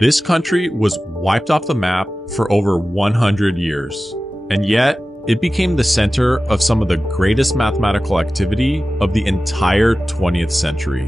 This country was wiped off the map for over 100 years, and yet it became the center of some of the greatest mathematical activity of the entire 20th century.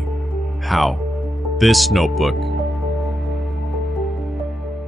How? This notebook.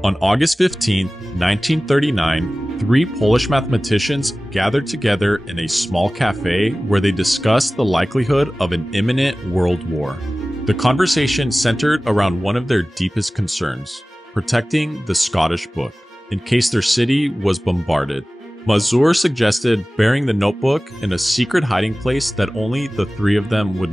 On August 15, 1939, three Polish mathematicians gathered together in a small cafe where they discussed the likelihood of an imminent world war. The conversation centered around one of their deepest concerns protecting the Scottish book, in case their city was bombarded. Mazur suggested burying the notebook in a secret hiding place that only the three of them would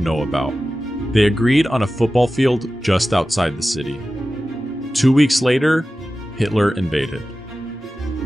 know about. They agreed on a football field just outside the city. Two weeks later, Hitler invaded.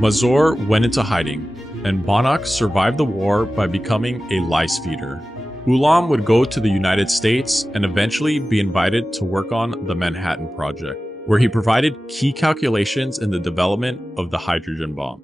Mazur went into hiding, and Banach survived the war by becoming a lice feeder. Ulam would go to the United States and eventually be invited to work on the Manhattan Project, where he provided key calculations in the development of the hydrogen bomb.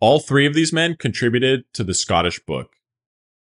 All three of these men contributed to the Scottish book,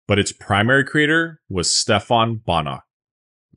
but its primary creator was Stefan Banach,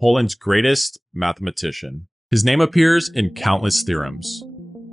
Poland's greatest mathematician. His name appears in countless theorems.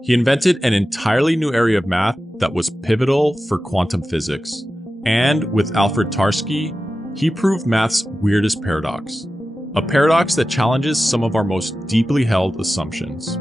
He invented an entirely new area of math that was pivotal for quantum physics. And with Alfred Tarski, he proved math's weirdest paradox, a paradox that challenges some of our most deeply held assumptions.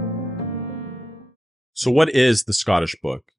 So, what is the Scottish Book?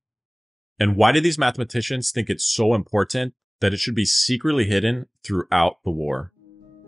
And why do these mathematicians think it's so important that it should be secretly hidden throughout the war?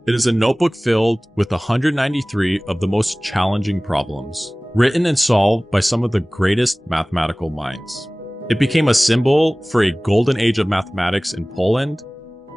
It is a notebook filled with 193 of the most challenging problems, written and solved by some of the greatest mathematical minds. It became a symbol for a golden age of mathematics in Poland,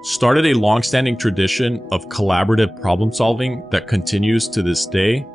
started a long-standing tradition of collaborative problem solving that continues to this day,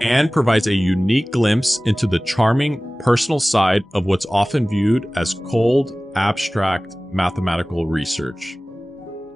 and provides a unique glimpse into the charming personal side of what's often viewed as cold, abstract mathematical research.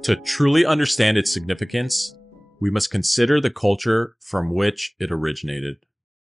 To truly understand its significance, we must consider the culture from which it originated.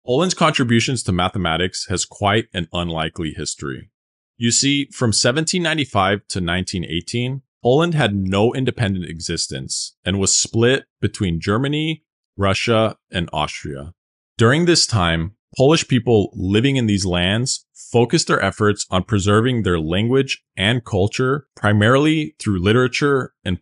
Poland's contributions to mathematics has quite an unlikely history. You see, from 1795 to 1918, Poland had no independent existence and was split between Germany, Russia, and Austria. During this time, Polish people living in these lands focused their efforts on preserving their language and culture primarily through literature and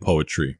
poetry.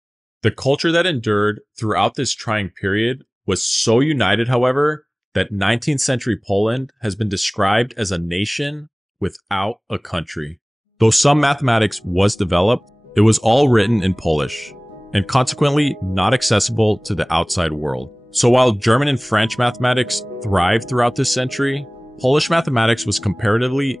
The culture that endured throughout this trying period was so united, however, that 19th century Poland has been described as a nation without a country. Though some mathematics was developed, it was all written in Polish and consequently not accessible to the outside world. So while German and French mathematics thrived throughout this century, Polish mathematics was comparatively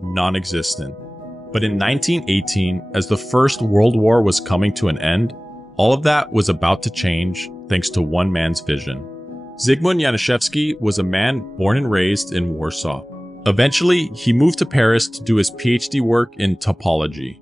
non-existent. But in 1918, as the First World War was coming to an end, all of that was about to change thanks to one man's vision. Zygmunt Janiszewski was a man born and raised in Warsaw. Eventually, he moved to Paris to do his PhD work in topology.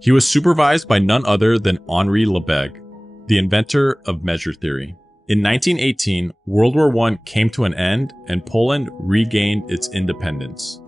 He was supervised by none other than Henri Lebesgue, the inventor of measure theory. In 1918, World War I came to an end and Poland regained its independence.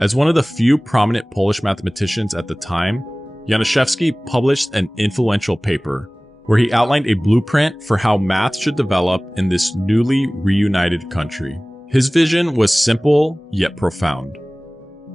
As one of the few prominent Polish mathematicians at the time, Janiszewski published an influential paper where he outlined a blueprint for how math should develop in this newly reunited country. His vision was simple yet profound.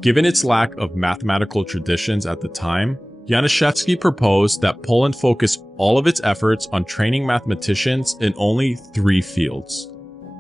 Given its lack of mathematical traditions at the time, Janiszewski proposed that Poland focus all of its efforts on training mathematicians in only three fields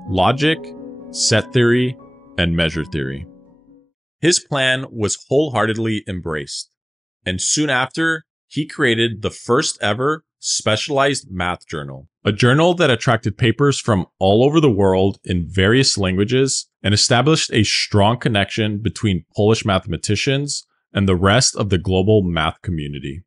logic, set theory, and measure theory. His plan was wholeheartedly embraced, and soon after, he created the first ever specialized math journal, a journal that attracted papers from all over the world in various languages and established a strong connection between Polish mathematicians and the rest of the global math community.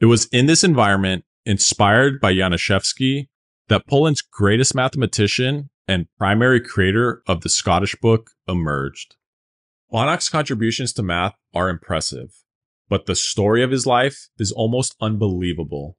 It was in this environment, inspired by Janiszewski, that Poland's greatest mathematician and primary creator of the Scottish book emerged. Banach's contributions to math are impressive, but the story of his life is almost unbelievable.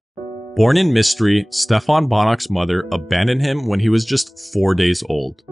Born in mystery, Stefan Banach's mother abandoned him when he was just four days old.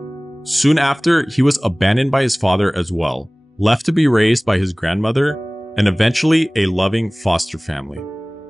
Soon after, he was abandoned by his father as well, left to be raised by his grandmother, and eventually a loving foster family.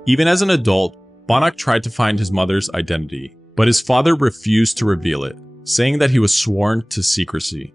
Even as an adult, Banach tried to find his mother's identity, but his father refused to reveal it, saying that he was sworn to secrecy.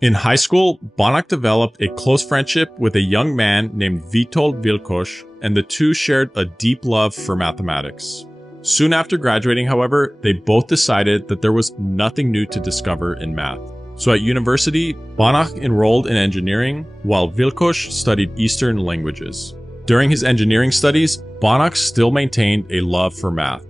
In high school, Banach developed a close friendship with a young man named Witold Wilkosz, and the two shared a deep love for mathematics. Soon after graduating, however, they both decided that there was nothing new to discover in math. So at university, Banach enrolled in engineering, while Wilkosz studied Eastern languages. During his engineering studies, Banach still maintained a love for math,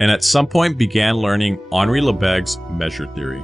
and at some point began learning Henri Lebesgue's measure theory.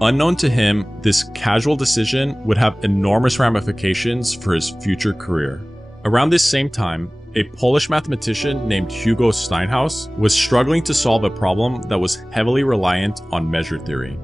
Unknown to him, this casual decision would have enormous ramifications for his future career. Around this same time, a Polish mathematician named Hugo Steinhaus was struggling to solve a problem that was heavily reliant on measure theory.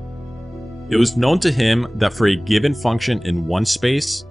It was known to him that for a given function in one space,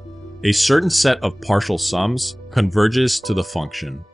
a certain set of partial sums converges to the function.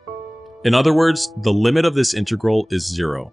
In other words, the limit of this integral is zero.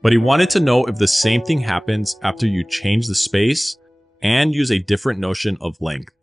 But he wanted to know if the same thing happens after you change the space and use a different notion of length,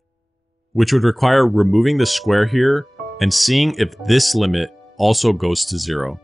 which would require removing the square here and seeing if this limit also goes to zero.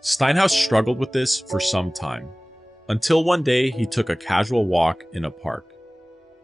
Steinhaus struggled with this for some time, until one day he took a casual walk in a park.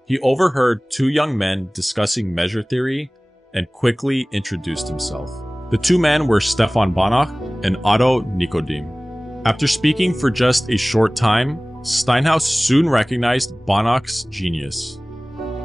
He overheard two young men discussing measure theory and quickly introduced himself. The two men were Stefan Banach and Otto Nikodym. After speaking for just a short time, Steinhaus soon recognized Banach's genius.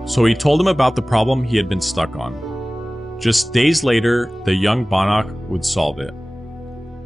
So he told him about the problem he had been stuck on. Just days later, the young Banach would solve it.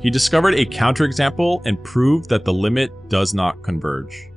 He discovered a counterexample and proved that the limit does not converge.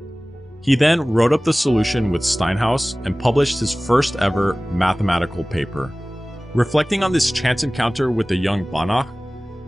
He then wrote up the solution with Steinhaus and published his first ever mathematical paper. Reflecting on this chance encounter with the young Banach,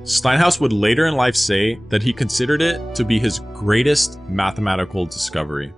Steinhaus would later in life say that he considered it to be his greatest mathematical discovery.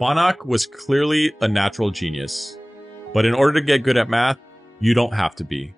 Banach was clearly a natural genius, but in order to get good at math, you don't have to be.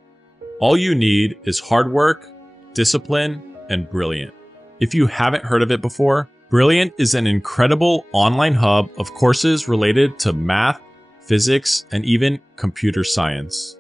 All you need is hard work, discipline, and Brilliant. If you haven't heard of it before, Brilliant is an incredible online hub of courses related to math, physics, and even computer science.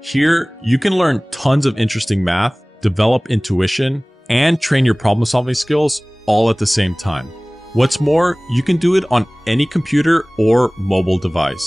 Here, you can learn tons of interesting math develop intuition, and train your problem solving skills all at the same time. What's more, you can do it on any computer or mobile device.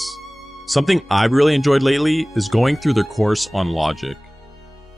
Something I've really enjoyed lately is going through their course on logic.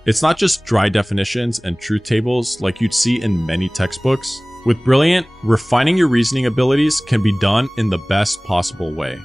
It's not just dry definitions and truth tables like you'd see in many textbooks. With Brilliant, refining your reasoning abilities can be done in the best possible way.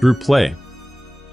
Through play.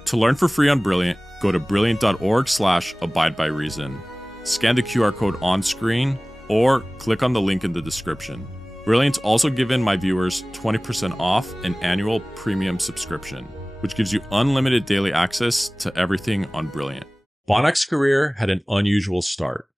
To learn for free on Brilliant, go to brilliant.org slash abide by reason scan the QR code on screen, or click on the link in the description. Brilliant's also given my viewers 20% off an annual premium subscription, which gives you unlimited daily access to everything on Brilliant. Banach's career had an unusual start,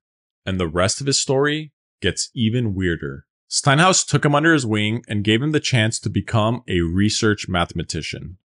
and the rest of his story gets even weirder. Steinhaus took him under his wing and gave him the chance to become a research mathematician.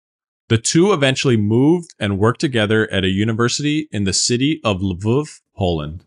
The two eventually moved and worked together at a university in the city of Lvov, Poland.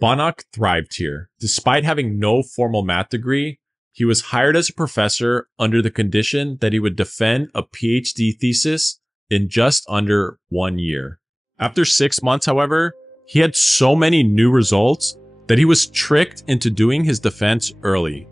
Banach thrived here. Despite having no formal math degree, he was hired as a professor under the condition that he would defend a PhD thesis in just under one year. After six months, however, he had so many new results that he was tricked into doing his defense early.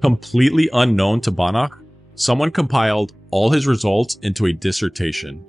Completely unknown to Banach, someone compiled all his results into a dissertation.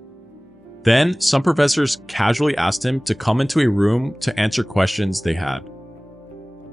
Then, some professors casually asked him to come into a room to answer questions they had.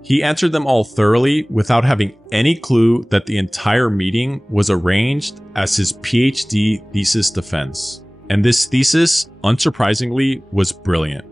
He answered them all thoroughly without having any clue that the entire meeting was arranged as his PhD thesis defense. And this thesis, unsurprisingly, was brilliant.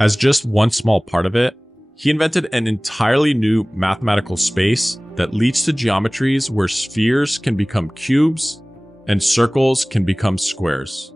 As just one small part of it, he invented an entirely new mathematical space that leads to geometries where spheres can become cubes and circles can become squares.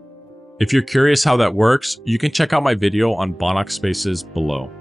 If you're curious how that works, you can check out my video on Banach spaces below.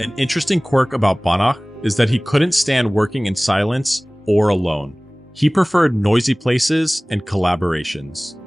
An interesting quirk about Banach is that he couldn't stand working in silence or alone. He preferred noisy places and collaborations.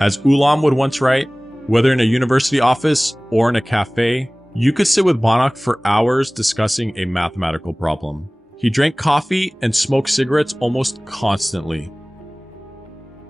As Ulam would once write, whether in a university office or in a cafe, you could sit with Banach for hours discussing a mathematical problem. He drank coffee and smoked cigarettes almost constantly,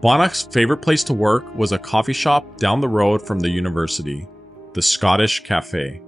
Banach's favorite place to work was a coffee shop down the road from the university, the Scottish Cafe.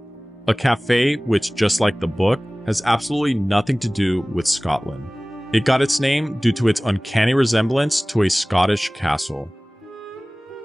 A cafe which, just like the book, has absolutely nothing to do with Scotland. It got its name due to its uncanny resemblance to a Scottish castle.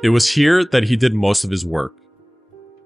It was here that he did most of his work,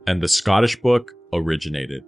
and the Scottish book originated.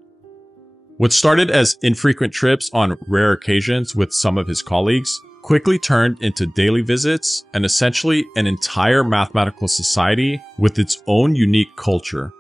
What started as infrequent trips on rare occasions with some of his colleagues quickly turned into daily visits and essentially an entire mathematical society with its own unique culture.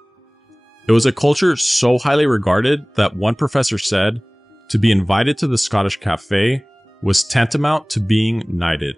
It was a culture so highly regarded that one professor said to be invited to the Scottish Cafe was tantamount to being knighted.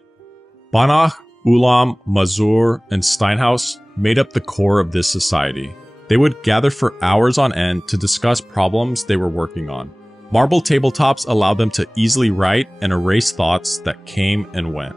Banach, Ulam, Mazur, and Steinhaus made up the core of this society. They would gather for hours on end to discuss problems they were working on. Marble tabletops allowed them to easily write and erase thoughts that came and went.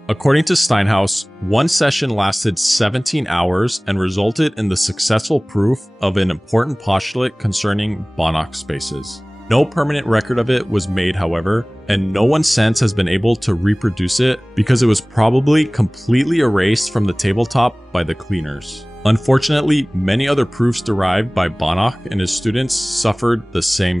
According to Steinhaus, one session lasted 17 hours and resulted in the successful proof of an important postulate concerning Banach spaces. No permanent record of it was made, however, and no one since has been able to reproduce it because it was probably completely erased from the tabletop by the cleaners. Unfortunately, many other proofs derived by Banach and his students suffered the same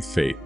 fate.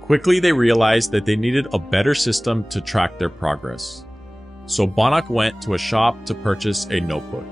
Quickly, they realized that they needed a better system to track their progress. So Banach went to a shop to purchase a notebook,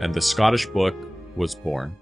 and the Scottish book was born.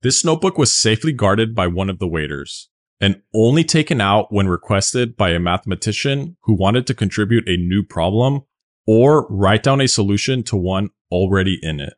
This notebook was safely guarded by one of the waiters, and only taken out when requested by a mathematician who wanted to contribute a new problem or write down a solution to one already in it.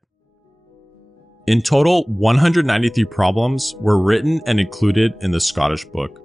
In total, 193 problems were written and included in the Scottish book.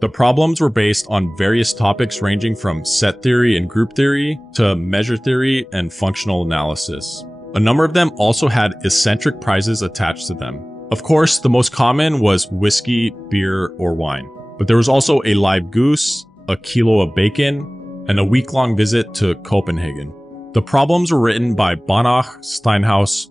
The problems were based on various topics ranging from set theory and group theory to measure theory and functional analysis. A number of them also had eccentric prizes attached to them. Of course, the most common was whiskey, beer, or wine. But there was also a live goose, a kilo of bacon, and a week-long visit to Copenhagen. The problems were written by Banach, Steinhaus,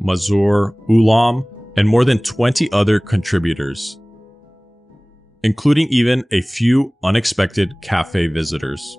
Mazur, Ulam, and more than 20 other contributors including even a few unexpected cafe visitors.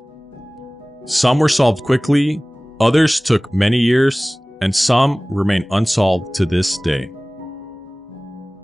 Some were solved quickly, others took many years, and some remain unsolved to this day.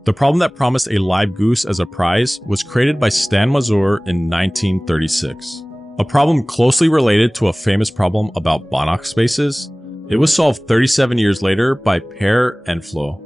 The problem that promised a live goose as a prize was created by Stan Mazur in 1936. A problem closely related to a famous problem about Banach spaces, it was solved 37 years later by Per Enflo.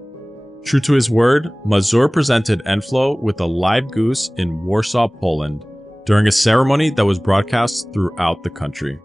True to his word, Mazur presented Enflo with a live goose in Warsaw, Poland, during a ceremony that was broadcast throughout the country.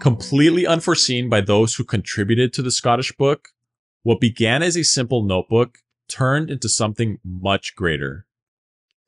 Completely unforeseen by those who contributed to the Scottish book, what began as a simple notebook turned into something much greater.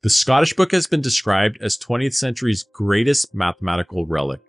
The Scottish book has been described as 20th century's greatest mathematical relic,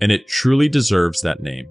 and it truly deserves that name.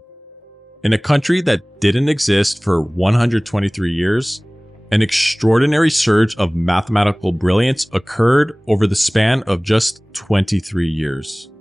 In a country that didn't exist for 123 years, an extraordinary surge of mathematical brilliance occurred over the span of just 23 years.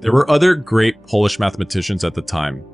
There were other great Polish mathematicians at the time,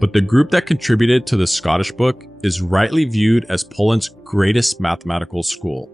but the group that contributed to the Scottish book is rightly viewed as Poland's greatest mathematical school,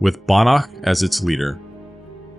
with Banach as its leader.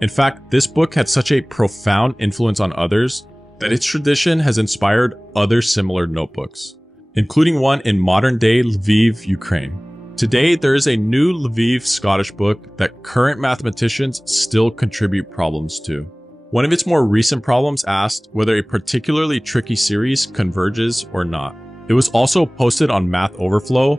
In fact, this book had such a profound influence on others that its tradition has inspired other similar notebooks, including one in modern day Lviv, Ukraine. Today, there is a new Lviv Scottish book that current mathematicians still contribute problems to. One of its more recent problems asked whether a particularly tricky series converges or not. It was also posted on Math Overflow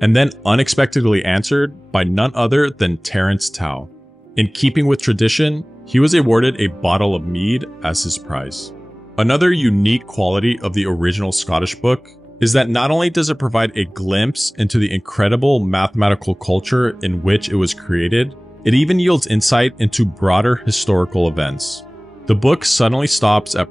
and then unexpectedly answered by none other than Terence Tao. In keeping with tradition, he was awarded a bottle of mead as his prize. Another unique quality of the original Scottish book is that not only does it provide a glimpse into the incredible mathematical culture in which it was created, it even yields insight into broader historical events. The book suddenly stops at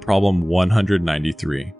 problem 193,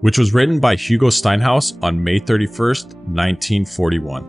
which was written by Hugo Steinhaus on May 31st, 1941.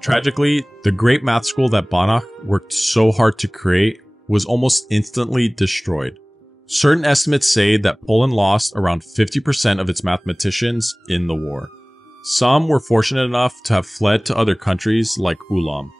Tragically, the great math school that Banach worked so hard to create was almost instantly destroyed. Certain estimates say that Poland lost around 50% of its mathematicians in the war. Some were fortunate enough to have fled to other countries like Ulam,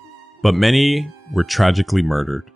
but many were tragically murdered.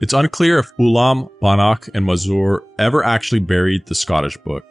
It's unclear if Ulam, Banach, and Mazur ever actually buried the Scottish book.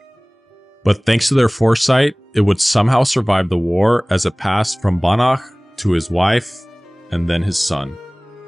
But thanks to their foresight, it would somehow survive the war as it passed from Banach to his wife and then his son.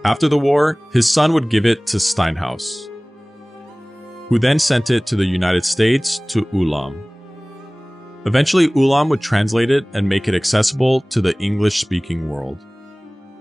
After the war, his son would give it to Steinhaus. who then sent it to the United States to Ulam. Eventually, Ulam would translate it and make it accessible to the English speaking world.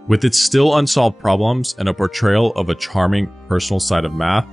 With its still unsolved problems and a portrayal of a charming personal side of math,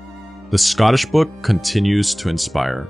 the Scottish book continues to inspire.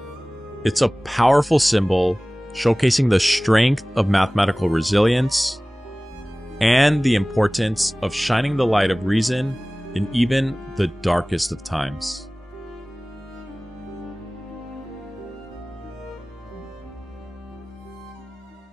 It's a powerful symbol showcasing the strength of mathematical resilience and the importance of shining the light of reason in even the darkest of times.